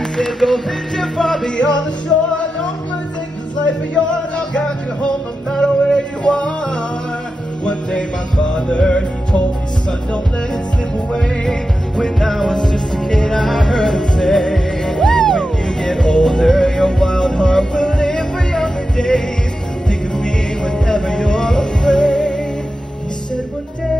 He said, go find your far on the shore, don't forsake this life of yours, I'll guide you home no matter where you are. One day my father told me, son, don't let it slip away. When I was just a kid, I heard him say, when you get older, your wild heart will live for younger days. Think of me whenever you're afraid. He said one day